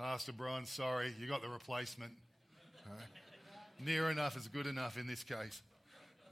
Pastor Brian, sorry, you got the replacement. Uh, near enough is good enough in this case.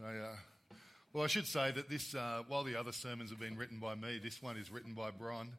Uh, well, I should say that this, uh, while the other sermons have been written by me, this one is written by Bron.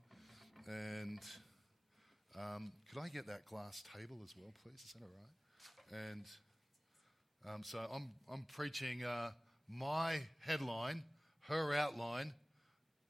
And um, could I get that glass table as well, please? Is that all right? And um, so I'm, I'm preaching uh, my headline, her outline,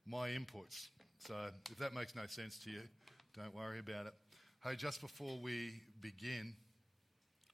my inputs. So if that makes no sense to you, don't worry about it. Hey, just before we begin,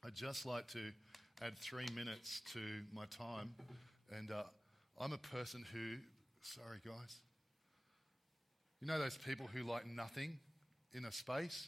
I'd just like to add three minutes to my time. And uh, I'm a person who, sorry guys, you know those people who like nothing in a space?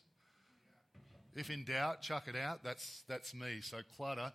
If in doubt, chuck it out. That's, that's me. So clutter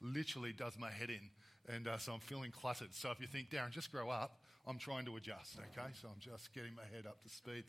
literally does my head in. And uh, so I'm feeling cluttered. So if you think, Darren, just grow up, I'm trying to adjust, okay? So I'm just getting my head up to speed.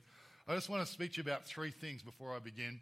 I just want to speak to you about three things before I begin.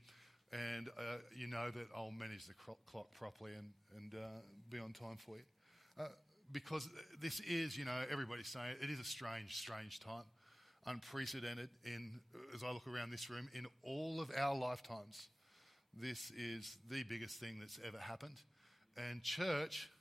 And uh, you know that I'll manage the clock properly and, and uh, be on time for you. Uh, because this is, you know, everybody's saying it, it is a strange, strange time. Unprecedented in, as I look around this room, in all of our lifetimes. This is the biggest thing that's ever happened. And church,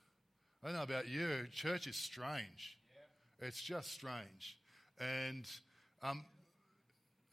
I don't know about you, church is strange. Yeah. It's just strange. And um,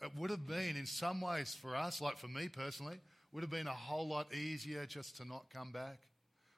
it would have been, in some ways, for us, like for me personally, would have been a whole lot easier just to not come back.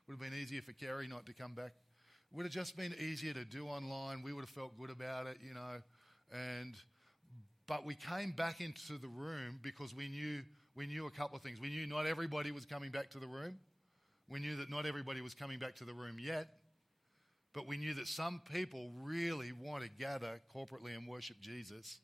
Would have been easier for Kerry not to come back. Would have just been easier to do online. We would have felt good about it, you know. And but we came back into the room because we knew we knew a couple of things. We knew not everybody was coming back to the room. We knew that not everybody was coming back to the room yet. But we knew that some people really want to gather corporately and worship Jesus,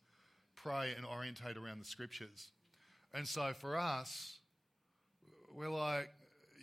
pray and orientate around the scriptures. And so for us, we're like,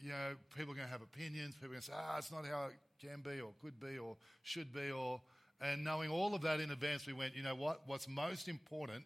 you know, people are going to have opinions. People are going to say, ah, it's not how it can be or could be or should be. Or, and knowing all of that in advance, we went, you know what? What's most important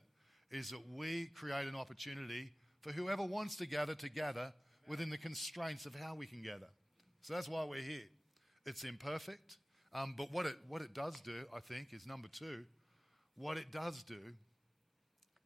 is that we create an opportunity for whoever wants to gather to gather within the constraints of how we can gather. So that's why we're here. It's imperfect. Um, but what it, what it does do, I think, is number two, what it does do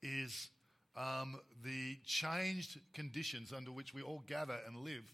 is um, the changed conditions under which we all gather and live.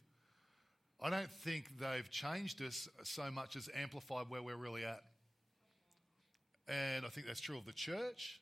I don't think they've changed us so much as amplified where we're really at. And I think that's true of the church.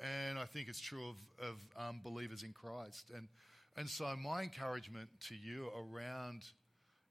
And I think it's true of, of um, believers in Christ. And, and so, my encouragement to you around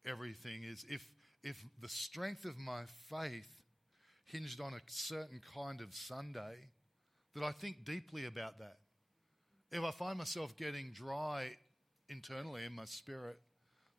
everything is if, if the strength of my faith hinged on a certain kind of Sunday, that I think deeply about that. If I find myself getting dry internally in my spirit,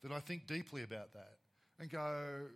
that I think deeply about that and go,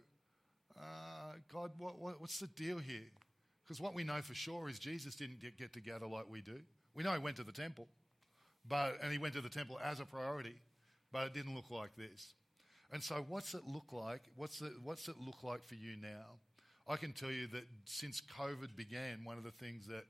uh, God, what, what, what's the deal here? Because what we know for sure is Jesus didn't get, get together like we do. We know he went to the temple, but, and he went to the temple as a priority, but it didn't look like this. And so, what's it look like? What's it, what's it look like for you now? I can tell you that since COVID began, one of the things that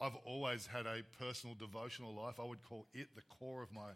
I've always had a personal devotional life. I would call it the core of my,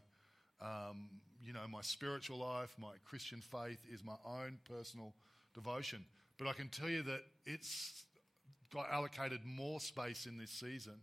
um, you know, my spiritual life, my Christian faith is my own personal devotion. But I can tell you that it's got allocated more space in this season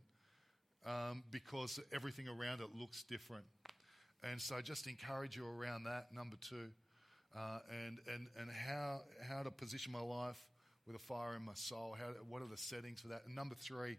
um, because everything around it looks different. And so just encourage you around that, number two, uh, and, and, and how, how to position my life with a fire in my soul. How, what are the settings for that? And number three,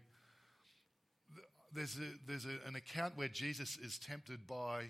there's, a, there's a, an account where Jesus is tempted by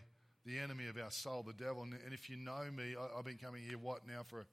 the enemy of our soul, the devil. And, and if you know me, I, have been coming here, what, now for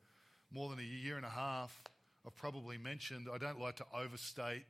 more than a year and a half. I've probably mentioned I don't like to overstate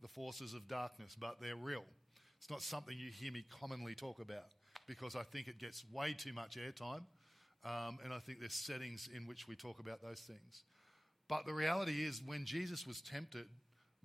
the forces of darkness, but they're real. It's not something you hear me commonly talk about because I think it gets way too much airtime. Um, and I think there's settings in which we talk about those things. But the reality is, when Jesus was tempted,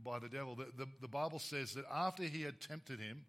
by the devil. The, the, the, Bible says that after he had tempted him,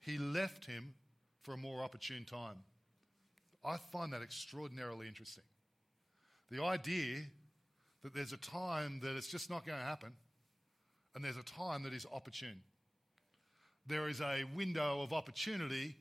he left him for a more opportune time. I find that extraordinarily interesting. The idea that there's a time that it's just not going to happen, and there's a time that is opportune. There is a window of opportunity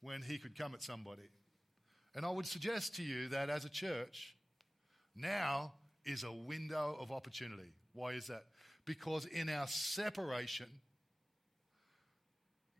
when he could come at somebody. And I would suggest to you that as a church, now is a window of opportunity. Why is that? Because in our separation,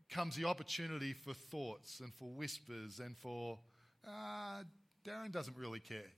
comes the opportunity for thoughts and for whispers and for, uh, Darren doesn't really care.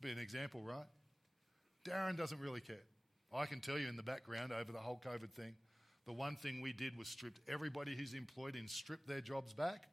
Be an example, right? Darren doesn't really care. I can tell you in the background over the whole COVID thing, the one thing we did was stripped everybody who's employed in, stripped their jobs back,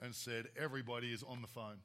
and said everybody is on the phone.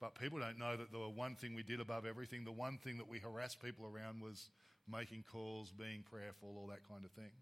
But people don't know that the one thing we did above everything, the one thing that we harassed people around was making calls, being prayerful, all that kind of thing.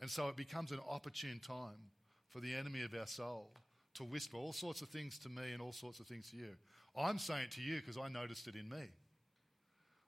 And so it becomes an opportune time for the enemy of our soul to whisper all sorts of things to me and all sorts of things to you. I'm saying it to you because I noticed it in me.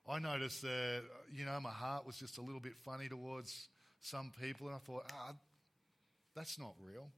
I noticed that, you know, my heart was just a little bit funny towards some people, and I thought, ah, that's not real.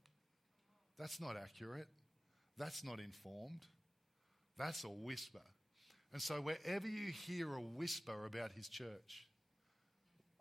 That's not accurate. That's not informed. That's a whisper. And so, wherever you hear a whisper about his church,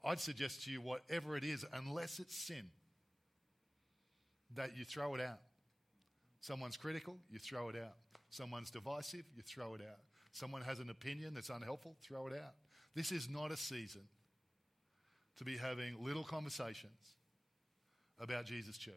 I'd suggest to you, whatever it is, unless it's sin, that you throw it out. Someone's critical, you throw it out. Someone's divisive, you throw it out. Someone has an opinion that's unhelpful, throw it out. This is not a season to be having little conversations about Jesus' church.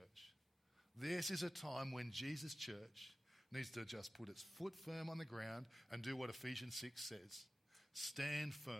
This is a time when Jesus' church needs to just put its foot firm on the ground and do what Ephesians 6 says stand firm.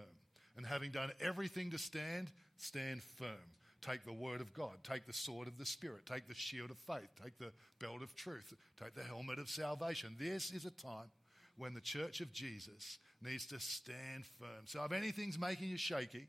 And having done everything to stand, stand firm. Take the word of God, take the sword of the Spirit, take the shield of faith, take the belt of truth, take the helmet of salvation. This is a time when the church of Jesus needs to stand firm. So if anything's making you shaky,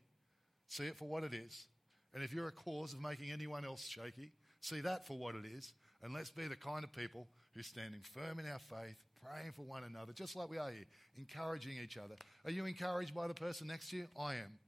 see it for what it is. And if you're a cause of making anyone else shaky, see that for what it is. And let's be the kind of people who's standing firm in our faith, praying for one another, just like we are here, encouraging each other. Are you encouraged by the person next to you? I am.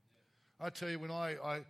I tell you, when I, I,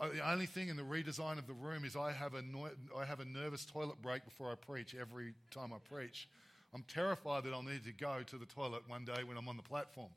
I the only thing in the redesign of the room is I have, a no, I have a nervous toilet break before I preach every time I preach. I'm terrified that I'll need to go to the toilet one day when I'm on the platform.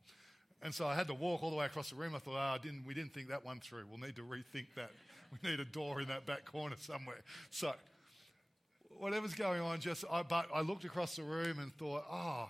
And so I had to walk all the way across the room. I thought, oh, I didn't, we didn't think that one through. We'll need to rethink that. We need a door in that back corner somewhere. So whatever's going on, just, I, but I looked across the room and thought, oh,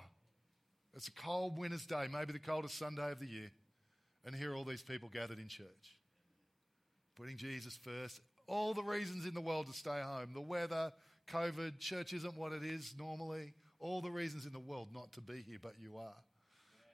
it's a cold winter's day, maybe the coldest Sunday of the year. And here are all these people gathered in church, putting Jesus first. All the reasons in the world to stay home the weather, COVID, church isn't what it is normally. All the reasons in the world not to be here, but you are.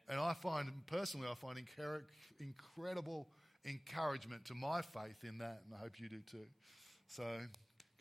And I find, personally, I find incredible encouragement to my faith in that, and I hope you do too. So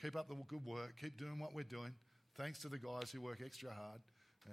Keep up the good work. Keep doing what we're doing. Thanks to the guys who work extra hard.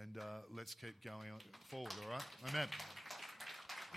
And uh, let's keep going forward, all right? Amen.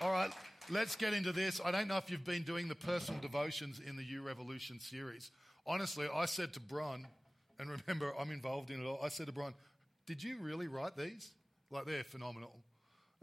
All right, let's get into this. I don't know if you've been doing the personal devotions in the U Revolution series. Honestly, I said to Bron, and remember, I'm involved in it all. I said to Bron, Did you really write these? Like, they're phenomenal.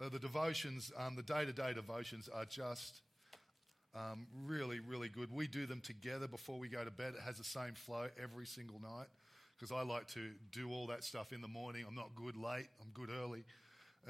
Uh, the devotions, um, the day to day devotions are just um, really, really good. We do them together before we go to bed. It has the same flow every single night because I like to do all that stuff in the morning. I'm not good late, I'm good early.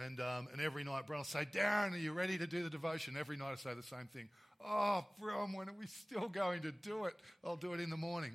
And, um, and every night, Bron will say, Darren, are you ready to do the devotion? Every night I say the same thing. Oh, Bron, when are we still going to do it? I'll do it in the morning.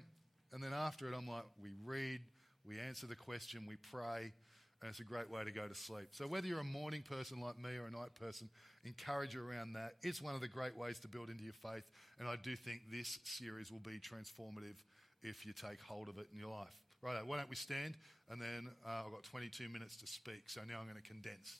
And then after it, I'm like, we read, we answer the question, we pray, and it's a great way to go to sleep. So, whether you're a morning person like me or a night person, encourage you around that. It's one of the great ways to build into your faith, and I do think this series will be transformative if you take hold of it in your life. Right, why don't we stand? And then uh, I've got 22 minutes to speak, so now I'm going to condense.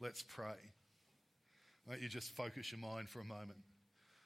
Let's pray. Why don't you just focus your mind for a moment?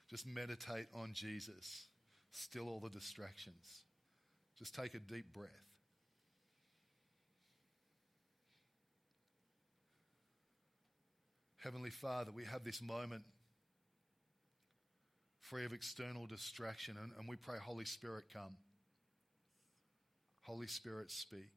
Just meditate on Jesus. Still all the distractions. Just take a deep breath. Heavenly Father, we have this moment free of external distraction, and, and we pray, Holy Spirit, come. Holy Spirit, speak.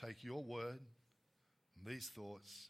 Take your word, and these thoughts,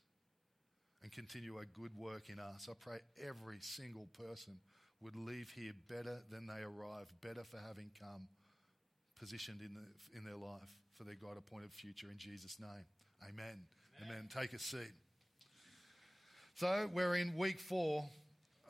and continue a good work in us. I pray every single person would leave here better than they arrived, better for having come, positioned in, the, in their life for their God appointed future in Jesus' name. Amen. Amen. Amen. Take a seat. So we're in week four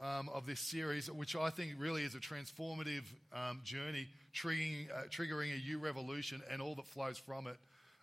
um, of this series, which I think really is a transformative um, journey, triggering, uh, triggering a U revolution and all that flows from it.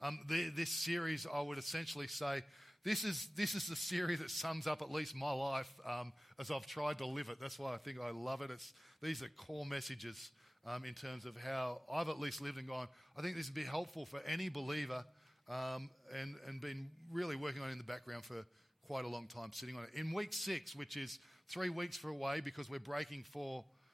Um, the, this series, I would essentially say this is, this is the series that sums up at least my life um, as I've tried to live it. That's why I think I love it. It's, these are core messages um, in terms of how I've at least lived and gone. I think this would be helpful for any believer um, and, and been really working on in the background for quite a long time, sitting on it. In week six, which is three weeks for away because we're breaking for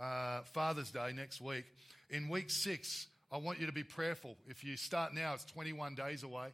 uh, Father's Day next week, in week six, I want you to be prayerful. If you start now, it's 21 days away.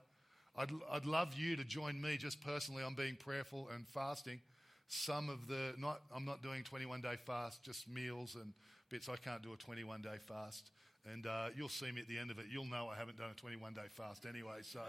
I'd, I'd love you to join me just personally on being prayerful and fasting. Some of the, not, I'm not doing 21 day fast, just meals and bits. I can't do a 21 day fast. And uh, you'll see me at the end of it. You'll know I haven't done a 21 day fast anyway. So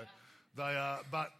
they are, but,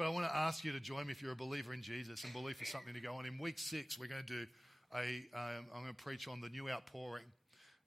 but I want to ask you to join me if you're a believer in Jesus and believe for something to go on. In week six, we're going to do a, um, I'm going to preach on the new outpouring.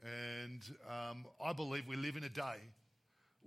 And um, I believe we live in a day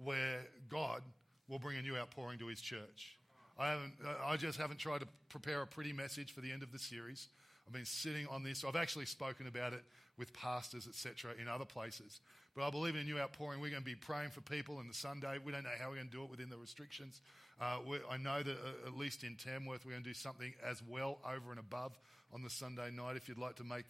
where God will bring a new outpouring to his church. I, haven't, I just haven't tried to prepare a pretty message for the end of the series. I've been sitting on this. I've actually spoken about it with pastors, etc., in other places. But I believe in a new outpouring. We're going to be praying for people in the Sunday. We don't know how we're going to do it within the restrictions. Uh, I know that uh, at least in Tamworth, we're going to do something as well over and above on the Sunday night if you'd like to make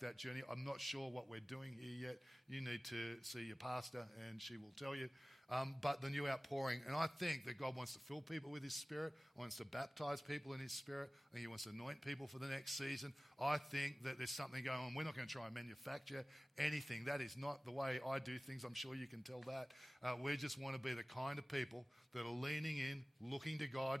that journey. I'm not sure what we're doing here yet. You need to see your pastor, and she will tell you um, but the new outpouring. And I think that God wants to fill people with His Spirit, wants to baptize people in His Spirit, and He wants to anoint people for the next season. I think that there's something going on. We're not going to try and manufacture anything. That is not the way I do things. I'm sure you can tell that. Uh, we just want to be the kind of people that are leaning in, looking to God,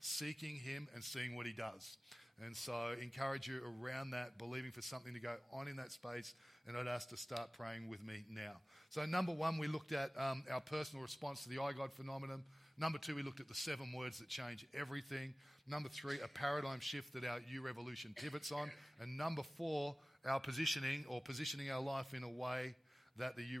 seeking Him, and seeing what He does. And so, encourage you around that, believing for something to go on in that space. And I'd ask to start praying with me now. So, number one, we looked at um, our personal response to the I God phenomenon. Number two, we looked at the seven words that change everything. Number three, a paradigm shift that our U Revolution pivots on. And number four, our positioning or positioning our life in a way that the U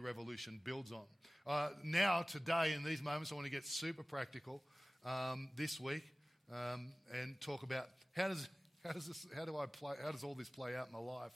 Revolution builds on. Uh, now, today, in these moments, I want to get super practical um, this week um, and talk about how does, how does this, how do I play, how does all this play out in my life?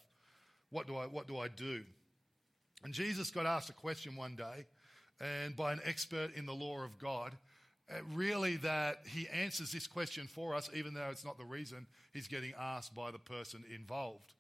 What do I, what do I do? And Jesus got asked a question one day, and by an expert in the law of God, uh, really that he answers this question for us, even though it's not the reason he's getting asked by the person involved.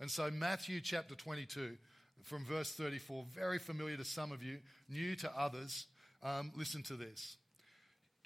And so, Matthew chapter 22, from verse 34, very familiar to some of you, new to others. Um, listen to this.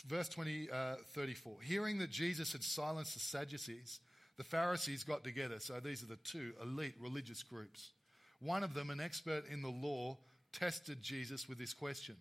Verse 20, uh, 34. Hearing that Jesus had silenced the Sadducees, the Pharisees got together. So, these are the two elite religious groups. One of them, an expert in the law, tested Jesus with this question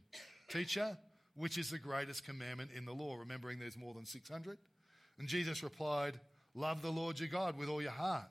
Teacher, which is the greatest commandment in the law? Remembering there's more than 600. And Jesus replied, Love the Lord your God with all your heart,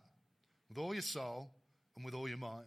with all your soul, and with all your mind.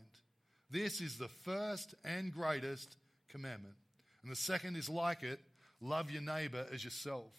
This is the first and greatest commandment. And the second is like it love your neighbor as yourself.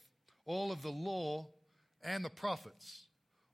All of the law and the prophets,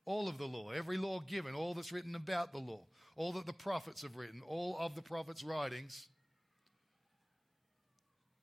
all of the law, every law given, all that's written about the law, all that the prophets have written, all of the prophets' writings,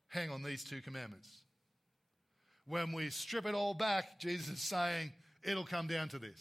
hang on these two commandments. When we strip it all back, Jesus is saying it'll come down to this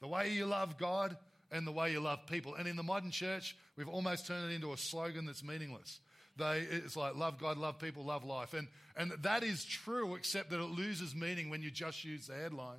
the way you love God and the way you love people. And in the modern church, we've almost turned it into a slogan that's meaningless. They, it's like love God, love people, love life. And, and that is true, except that it loses meaning when you just use the headline.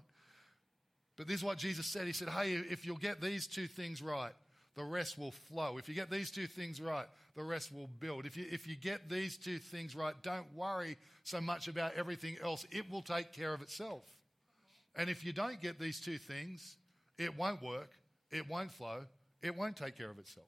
But this is what Jesus said. He said, Hey, if you'll get these two things right, the rest will flow. If you get these two things right, the rest will build. If you, if you get these two things right, don't worry so much about everything else. It will take care of itself. And if you don't get these two things, it won't work, it won't flow, it won't take care of itself.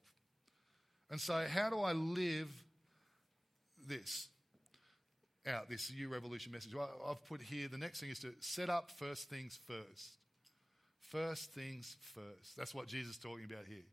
And so, how do I live this out, this U Revolution message? Well, I've put here the next thing is to set up first things first. First things first. That's what Jesus is talking about here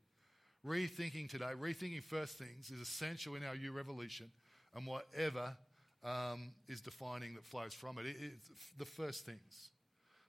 rethinking today, rethinking first things is essential in our U Revolution and whatever um, is defining that flows from it. it. The first things.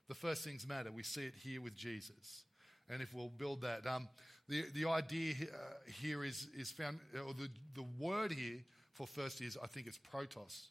The first things matter. We see it here with Jesus. And if we'll build that, um, the, the idea uh, here is, is found, or the, the word here for first is, I think it's protos.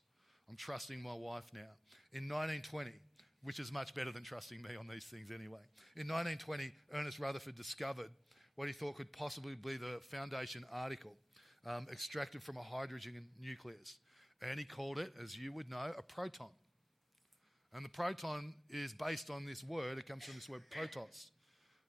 I'm trusting my wife now. In 1920, which is much better than trusting me on these things anyway. In 1920, Ernest Rutherford discovered what he thought could possibly be the foundation article um, extracted from a hydrogen nucleus. And he called it, as you would know, a proton. And the proton is based on this word, it comes from this word protos.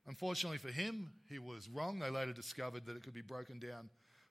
Unfortunately for him, he was wrong. They later discovered that it could be broken down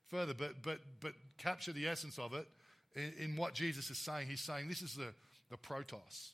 further. But, but, but capture the essence of it in, in what Jesus is saying. He's saying this is the, the protos,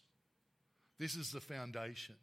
this is the foundation.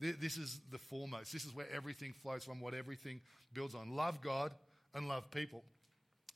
This is the foremost. This is where everything flows from, what everything builds on. Love God and love people.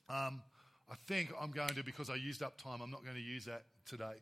Um, I think I'm going to, because I used up time, I'm not going to use that today.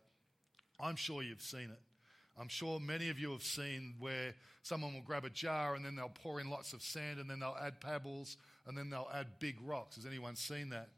I'm sure you've seen it. I'm sure many of you have seen where someone will grab a jar and then they'll pour in lots of sand and then they'll add pebbles and then they'll add big rocks. Has anyone seen that?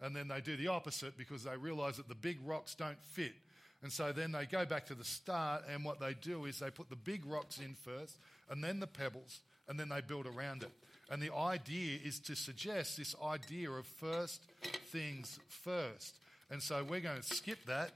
And then they do the opposite because they realize that the big rocks don't fit and so then they go back to the start, and what they do is they put the big rocks in first, and then the pebbles, and then they build around it. And the idea is to suggest this idea of first things first. And so we're going to skip that,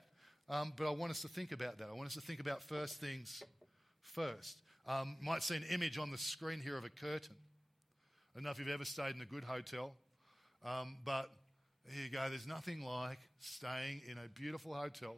um, but I want us to think about that. I want us to think about first things first. Um, might see an image on the screen here of a curtain. I don't know if you've ever stayed in a good hotel, um, but here you go. There's nothing like staying in a beautiful hotel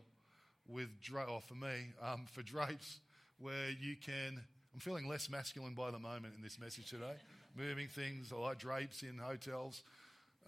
with, dra- or for me, um, for drapes, where you can. I'm feeling less masculine by the moment in this message today. Moving things, I like drapes in hotels,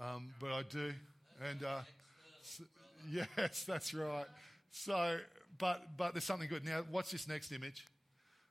um, but I do. And uh, so, yes, that's right. So, but but there's something good. Now, what's this next image?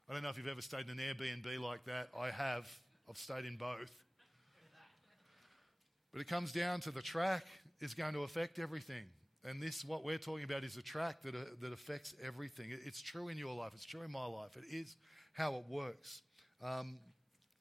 I don't know if you've ever stayed in an Airbnb like that. I have. I've stayed in both. But it comes down to the track is going to affect everything. And this, what we're talking about, is a track that, uh, that affects everything. It's true in your life, it's true in my life. It is how it works. Um,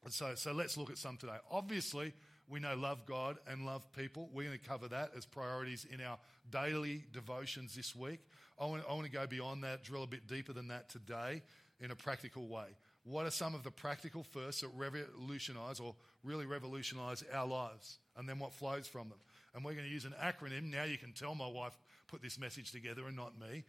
so, so let's look at some today. Obviously, we know love God and love people. We're going to cover that as priorities in our daily devotions this week. I want, I want to go beyond that, drill a bit deeper than that today in a practical way. What are some of the practical firsts that revolutionize or really revolutionize our lives? And then what flows from them? And we're going to use an acronym. Now you can tell my wife put this message together and not me.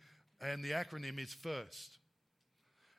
And the acronym is FIRST.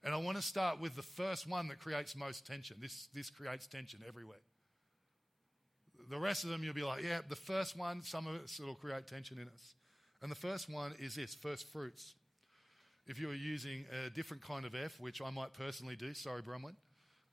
And I want to start with the first one that creates most tension. This, this creates tension everywhere. The rest of them, you'll be like, yeah, the first one, some of it will create tension in us. And the first one is this first fruits. If you were using a different kind of F, which I might personally do, sorry, Bromwell,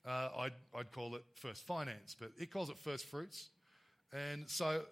uh, I'd, I'd call it first finance, but it calls it first fruits. And so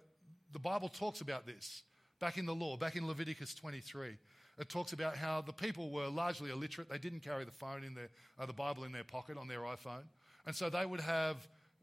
the Bible talks about this back in the law, back in Leviticus 23. It talks about how the people were largely illiterate. They didn't carry the phone in their, uh, the Bible in their pocket on their iPhone. And so they would have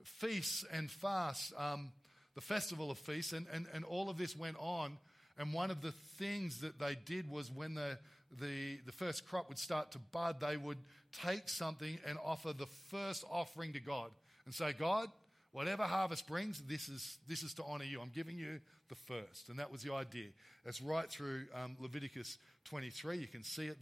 feasts and fasts, um, the festival of feasts, and, and, and all of this went on. And one of the things that they did was when the, the, the first crop would start to bud, they would take something and offer the first offering to God and say, God, Whatever harvest brings, this is, this is to honor you. I'm giving you the first. And that was the idea. It's right through um, Leviticus 23. You can see it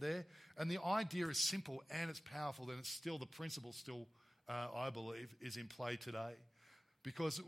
there. And the idea is simple and it's powerful, and it's still the principle, still, uh, I believe, is in play today. Because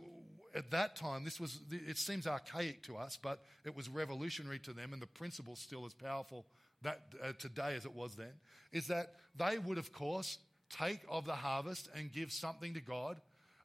at that time, this was, it seems archaic to us, but it was revolutionary to them, and the principle still as powerful that, uh, today as it was then, is that they would, of course, take of the harvest and give something to God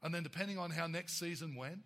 and then, depending on how next season went,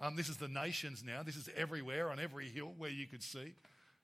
um, this is the nations now, this is everywhere on every hill where you could see.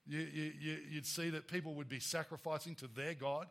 You, you, you'd see that people would be sacrificing to their God.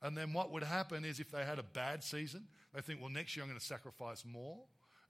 And then what would happen is if they had a bad season, they think, well, next year I'm going to sacrifice more.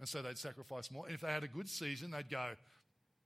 And so they'd sacrifice more. And if they had a good season, they'd go,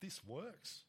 this works.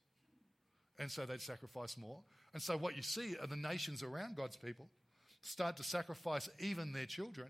And so they'd sacrifice more. And so what you see are the nations around God's people start to sacrifice even their children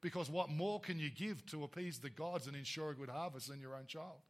because what more can you give to appease the gods and ensure a good harvest than your own child?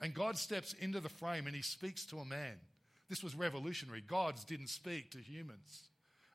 And God steps into the frame and he speaks to a man. This was revolutionary. Gods didn't speak to humans.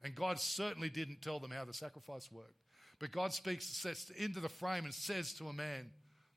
And God certainly didn't tell them how the sacrifice worked. But God speaks into the frame and says to a man,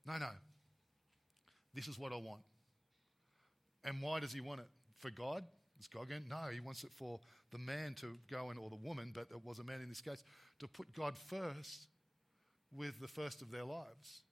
No, no, this is what I want. And why does he want it? For God? Is God going? No, he wants it for the man to go in, or the woman, but it was a man in this case, to put God first with the first of their lives.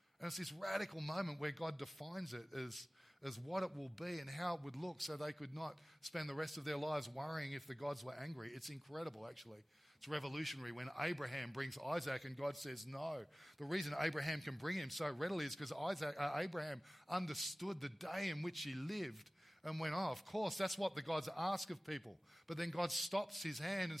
And it's this radical moment where God defines it as, as what it will be and how it would look so they could not spend the rest of their lives worrying if the gods were angry. It's incredible, actually. It's revolutionary when Abraham brings Isaac and God says no. The reason Abraham can bring him so readily is because Isaac, uh, Abraham understood the day in which he lived and went, Oh, of course, that's what the gods ask of people. But then God stops his hand and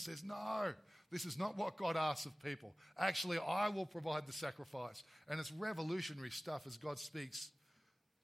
says, No, this is not what God asks of people. Actually, I will provide the sacrifice. And it's revolutionary stuff as God speaks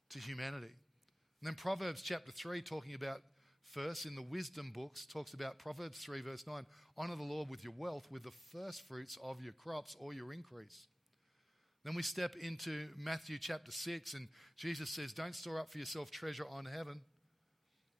to humanity. And then Proverbs chapter 3, talking about first in the wisdom books, talks about Proverbs 3, verse 9 honor the Lord with your wealth, with the first fruits of your crops or your increase. Then we step into Matthew chapter 6, and Jesus says, Don't store up for yourself treasure on heaven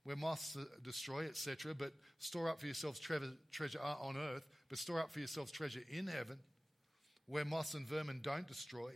where moths destroy, etc., but store up for yourselves treasure, treasure on earth, but store up for yourselves treasure in heaven where moths and vermin don't destroy.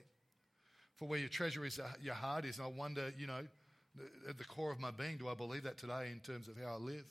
For where your treasure is, uh, your heart is. And I wonder, you know, at the core of my being, do I believe that today in terms of how I live?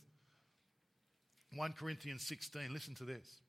1 Corinthians 16, listen to this.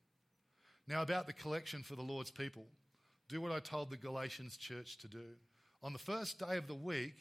Now, about the collection for the Lord's people, do what I told the Galatians church to do. On the first day of the week,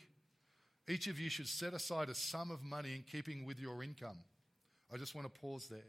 each of you should set aside a sum of money in keeping with your income. I just want to pause there.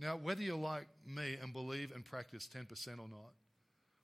Now, whether you're like me and believe and practice 10% or not,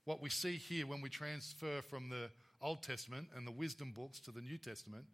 what we see here when we transfer from the Old Testament and the wisdom books to the New Testament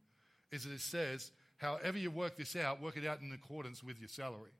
is that it says, however you work this out, work it out in accordance with your salary.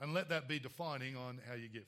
And let that be defining on how you give.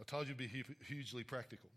I told you to be hugely practical.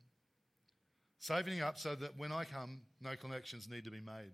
Saving up so that when I come, no connections need to be made.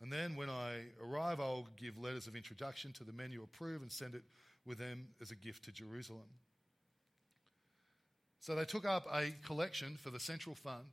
And then when I arrive, I'll give letters of introduction to the men you approve and send it with them as a gift to Jerusalem. So they took up a collection for the central fund,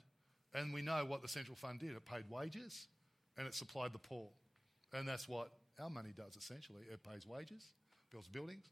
and we know what the central fund did it paid wages and it supplied the poor. And that's what our money does essentially it pays wages, builds buildings,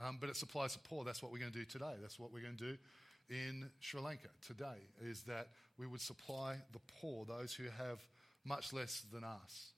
um, but it supplies the poor. That's what we're going to do today. That's what we're going to do in Sri Lanka today, is that we would supply the poor, those who have much less than us.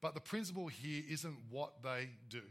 But the principle here isn't what they do,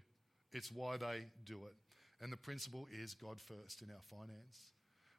it's why they do it. And the principle is God first in our finance.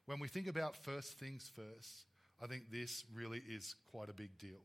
When we think about first things first, I think this really is quite a big deal.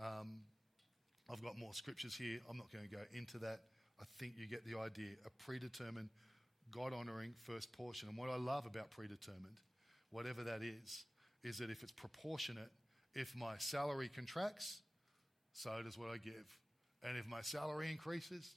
Um, I've got more scriptures here. I'm not going to go into that. I think you get the idea. A predetermined, God honoring first portion. And what I love about predetermined, whatever that is, is that if it's proportionate, if my salary contracts, so does what I give. And if my salary increases,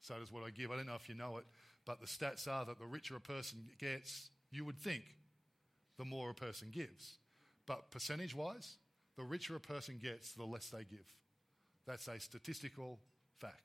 so does what I give. I don't know if you know it, but the stats are that the richer a person gets, you would think, the more a person gives. But percentage wise, the richer a person gets, the less they give. That's a statistical fact.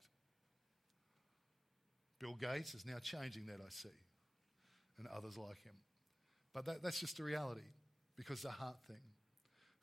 Bill Gates is now changing that, I see, and others like him. But that, that's just the reality because the heart thing.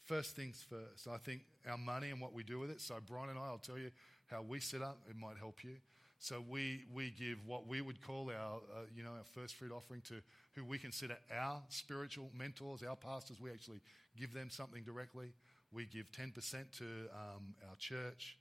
First things first. I think our money and what we do with it. So, Bron and I, I'll tell you how we set up. It might help you. So, we, we give what we would call our, uh, you know, our first fruit offering to who we consider our spiritual mentors, our pastors. We actually give them something directly. We give 10% to um, our church.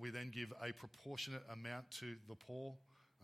We then give a proportionate amount to the poor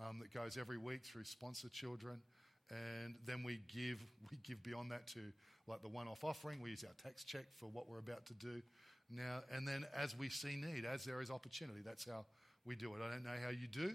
um, that goes every week through sponsor children. And then we give, we give beyond that to like the one off offering. We use our tax check for what we're about to do now. And then as we see need, as there is opportunity, that's how we do it. I don't know how you do,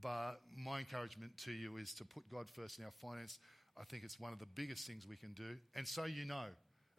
but my encouragement to you is to put God first in our finance. I think it's one of the biggest things we can do. And so you know,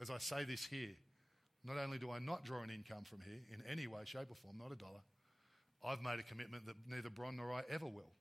as I say this here, not only do I not draw an income from here in any way, shape, or form, not a dollar, I've made a commitment that neither Bron nor I ever will.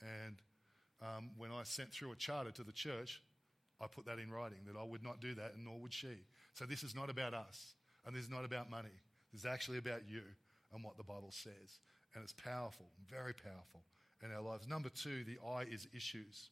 And um, when I sent through a charter to the church, I put that in writing that I would not do that, and nor would she. So this is not about us, and this is not about money. This is actually about you and what the Bible says. And it's powerful, very powerful in our lives. Number two, the I is issues.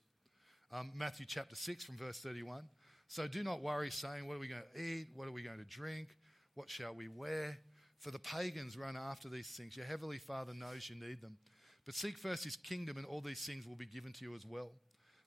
Um, Matthew chapter 6 from verse 31. So do not worry, saying, What are we going to eat? What are we going to drink? What shall we wear? For the pagans run after these things. Your heavenly Father knows you need them. But seek first his kingdom, and all these things will be given to you as well.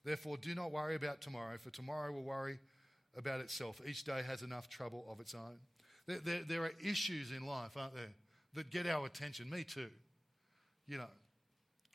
Therefore, do not worry about tomorrow, for tomorrow will worry about itself. Each day has enough trouble of its own. There, there, there are issues in life, aren't there, that get our attention. Me too. You know,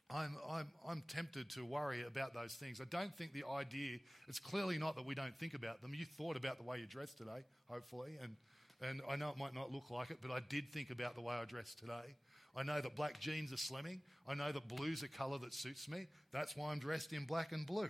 I'm, I'm, I'm tempted to worry about those things. I don't think the idea, it's clearly not that we don't think about them. You thought about the way you dressed today, hopefully, and, and I know it might not look like it, but I did think about the way I dressed today. I know that black jeans are slimming. I know that blue's a colour that suits me. That's why I'm dressed in black and blue.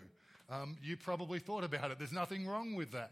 Um, you probably thought about it. There's nothing wrong with that.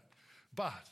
But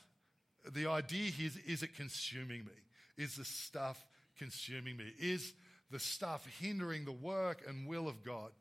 the idea here is, is it consuming me? Is the stuff consuming me? Is the stuff hindering the work and will of God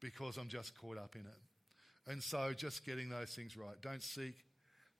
because I'm just caught up in it? And so just getting those things right. Don't seek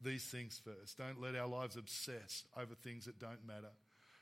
these things first. Don't let our lives obsess over things that don't matter.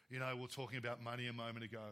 You know, we are talking about money a moment ago.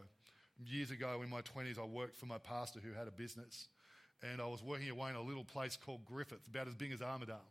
Years ago, in my 20s, I worked for my pastor who had a business. And I was working away in a little place called Griffith, about as big as Armidale.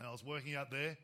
And I was working out there,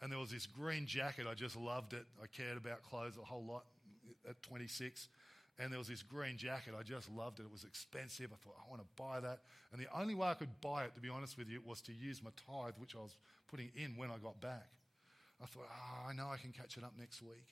and there was this green jacket. I just loved it. I cared about clothes a whole lot at 26. And there was this green jacket. I just loved it. It was expensive. I thought, I want to buy that. And the only way I could buy it, to be honest with you, was to use my tithe, which I was putting in when I got back. I thought, oh, I know I can catch it up next week.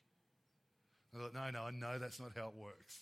I thought, no, no, I know that's not how it works.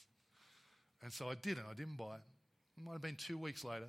And so I didn't. I didn't buy it. It might have been two weeks later.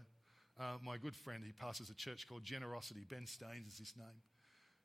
Uh, my good friend, he pastors a church called Generosity. Ben Staines is his name.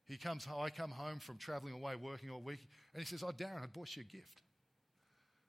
He comes, I come home from traveling away, working all week, and he says, Oh, Darren, I bought you a gift.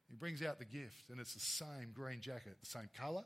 He brings out the gift, and it's the same green jacket, the same color,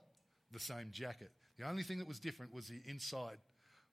the same jacket. The only thing that was different was the inside.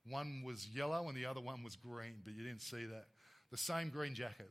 One was yellow and the other one was green, but you didn't see that. The same green jacket.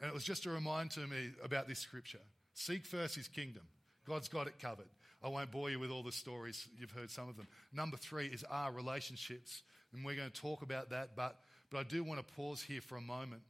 And it was just a reminder to me about this scripture. Seek first his kingdom. God's got it covered. I won't bore you with all the stories. You've heard some of them. Number three is our relationships. And we're going to talk about that, but, but I do want to pause here for a moment.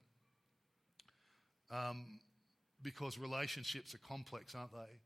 Um, because relationships are complex, aren't they?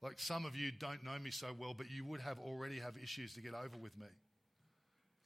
Like some of you don't know me so well, but you would have already have issues to get over with me.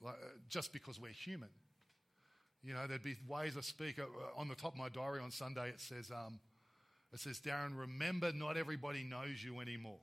Like, uh, just because we're human. You know, there'd be ways I speak. Uh, on the top of my diary on Sunday, it says, um, it says, Darren, remember not everybody knows you anymore.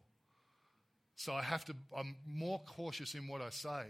So I have to, I'm more cautious in what I say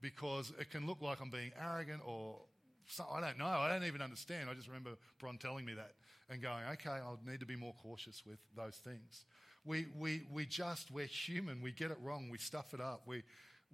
because it can look like I'm being arrogant or I don't know. I don't even understand. I just remember Bron telling me that and going, okay, I'll need to be more cautious with those things. We, we, we just, we're human. We get it wrong. We stuff it up. We,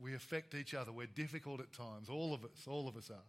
we affect each other. We're difficult at times. All of us, all of us are.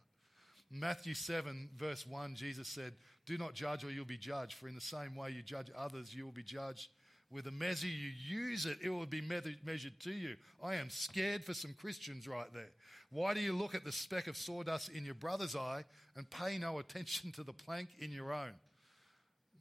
Matthew 7, verse 1, Jesus said, Do not judge or you'll be judged, for in the same way you judge others, you will be judged. With the measure you use it, it will be measured to you. I am scared for some Christians right there. Why do you look at the speck of sawdust in your brother's eye and pay no attention to the plank in your own?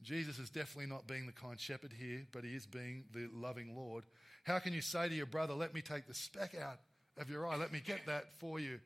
Jesus is definitely not being the kind shepherd here, but he is being the loving Lord. How can you say to your brother, Let me take the speck out of your eye? Let me get that for you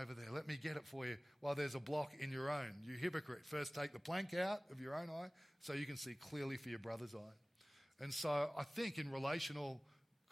over there. Let me get it for you while there's a block in your own. You hypocrite. First take the plank out of your own eye so you can see clearly for your brother's eye. And so I think in relational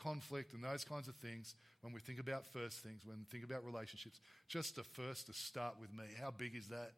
conflict and those kinds of things, when we think about first things, when we think about relationships, just to first to start with me. How big is that?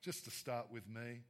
Just to start with me,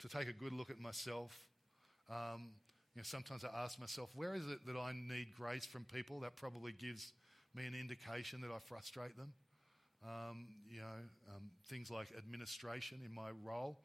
to take a good look at myself. Um, you know, sometimes I ask myself, where is it that I need grace from people? That probably gives me an indication that I frustrate them. Um, you know, um, things like administration in my role.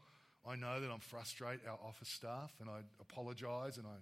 I know that I'm frustrate our office staff, and I apologise and I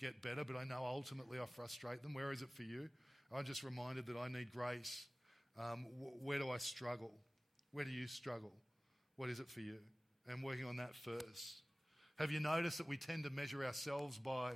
get better, but I know ultimately I frustrate them. Where is it for you? I'm just reminded that I need grace. Um, wh- where do I struggle? Where do you struggle? What is it for you? And working on that first. Have you noticed that we tend to measure ourselves by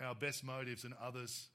our best motives and others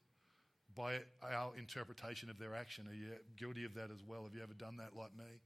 by our interpretation of their action? Are you guilty of that as well? Have you ever done that like me?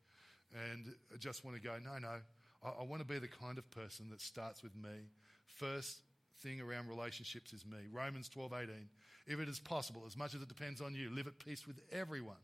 And I just want to go, no, no. I, I want to be the kind of person that starts with me. First thing around relationships is me. Romans 12, 18 if it is possible, as much as it depends on you. Live at peace with everyone.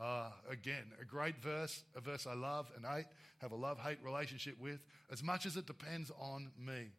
Uh, again, a great verse, a verse I love and hate, have a love hate relationship with, as much as it depends on me.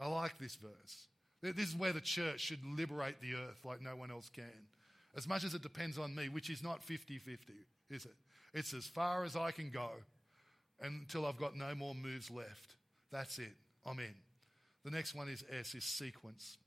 I like this verse. This is where the church should liberate the earth like no one else can. As much as it depends on me, which is not 50 50, is it? It's as far as I can go until I've got no more moves left. That's it. I'm in. The next one is S, is sequence.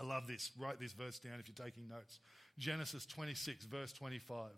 I love this. Write this verse down if you're taking notes. Genesis 26, verse 25.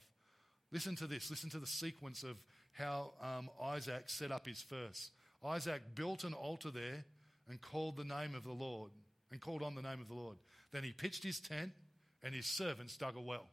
Listen to this. Listen to the sequence of how um, Isaac set up his first. Isaac built an altar there and called the name of the Lord, and called on the name of the Lord. Then he pitched his tent, and his servants dug a well.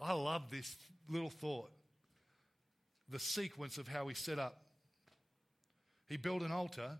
I love this little thought. The sequence of how he set up. He built an altar,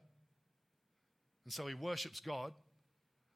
and so he worships God.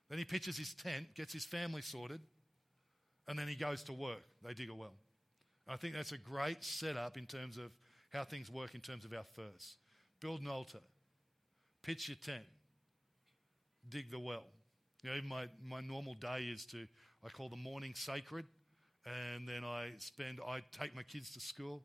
Then he pitches his tent, gets his family sorted, and then he goes to work. They dig a well. I think that's a great setup in terms of how things work in terms of our first. Build an altar, pitch your tent, dig the well. You know, my, my normal day is to, I call the morning sacred, and then I spend, I take my kids to school,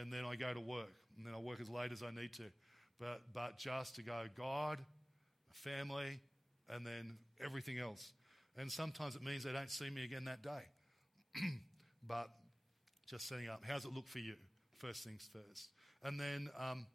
and then I go to work, and then I work as late as I need to. But, but just to go, God, family, and then everything else. And sometimes it means they don't see me again that day. but just setting up, how's it look for you? First things first. And then um,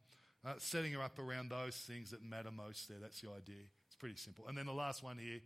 uh, setting her up around those things that matter most there. That's the idea. Pretty simple. And then the last one here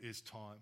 is time.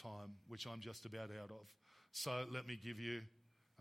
Time, which I'm just about out of. So let me give you,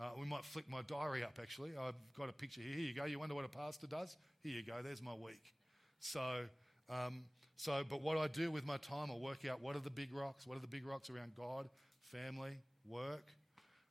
uh, we might flick my diary up actually. I've got a picture here. Here you go. You wonder what a pastor does? Here you go. There's my week. So, um, so, but what I do with my time, I work out what are the big rocks, what are the big rocks around God, family, work.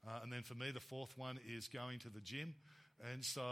Uh, and then for me, the fourth one is going to the gym. And so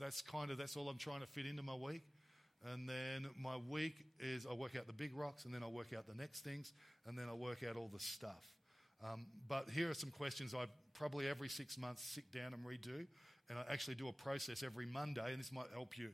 that's kind of, that's all I'm trying to fit into my week. And then my week is I work out the big rocks and then I work out the next things and then I work out all the stuff. Um, but here are some questions I probably every six months sit down and redo. And I actually do a process every Monday, and this might help you.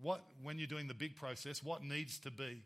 What, when you're doing the big process, what needs to be?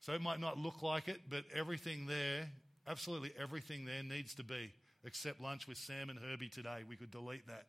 So it might not look like it, but everything there, absolutely everything there needs to be, except lunch with Sam and Herbie today. We could delete that.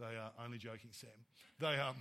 They are only joking, Sam. They, um,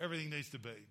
everything needs to be.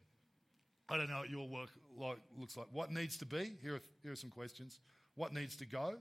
I don't know what your work like, looks like. What needs to be? Here are, here are some questions. What needs to go?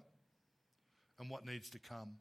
And what needs to come?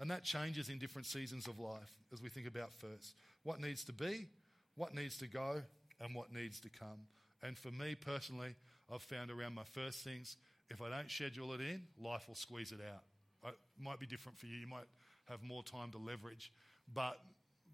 And that changes in different seasons of life as we think about first. What needs to be? What needs to go? And what needs to come? And for me personally, I've found around my first things, if I don't schedule it in, life will squeeze it out. It might be different for you. You might have more time to leverage. But,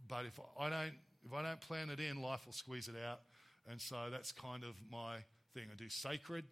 but if I don't if I don't plan it in, life will squeeze it out. And so that's kind of my thing. I do sacred,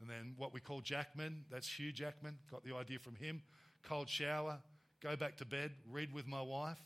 and then what we call Jackman, that's Hugh Jackman, got the idea from him. Cold shower, go back to bed, read with my wife,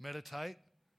meditate,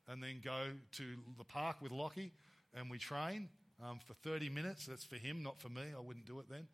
and then go to the park with Lockie and we train um, for 30 minutes. That's for him, not for me. I wouldn't do it then.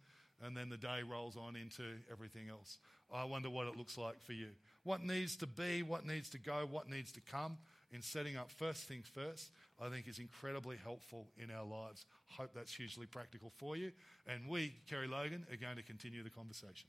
And then the day rolls on into everything else. I wonder what it looks like for you. What needs to be, what needs to go, what needs to come in setting up first things first, I think is incredibly helpful in our lives. Hope that's hugely practical for you. And we, Kerry Logan, are going to continue the conversation.